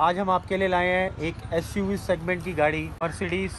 आज हम आपके लिए लाए हैं एक एसयूवी सेगमेंट की गाड़ी Mercedes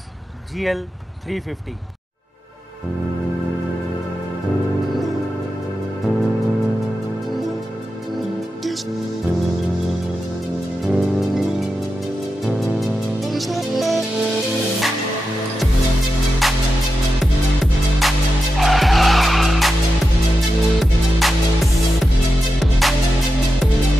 G L three fifty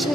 भाई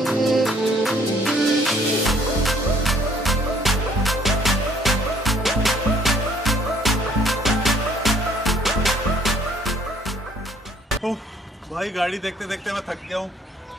गाड़ी देखते देखते मैं थक गया हूँ।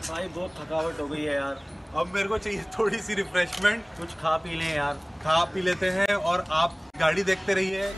भाई बहुत थकावट हो गई है यार। अब मेरे को चाहिए थोड़ी सी रिफ्रेशमेंट कुछ खा पी लें यार। खा पी लेते हैं और आप गाड़ी देखते रहिए।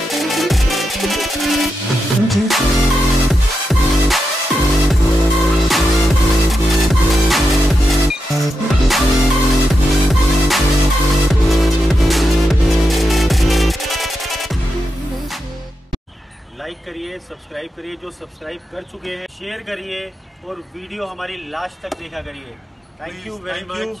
लाइक करिए सब्सक्राइब करिए जो सब्सक्राइब कर चुके हैं शेयर करिए और वीडियो हमारी लास्ट तक देखा करिए। Thank you very much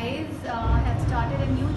guys uh, have started a new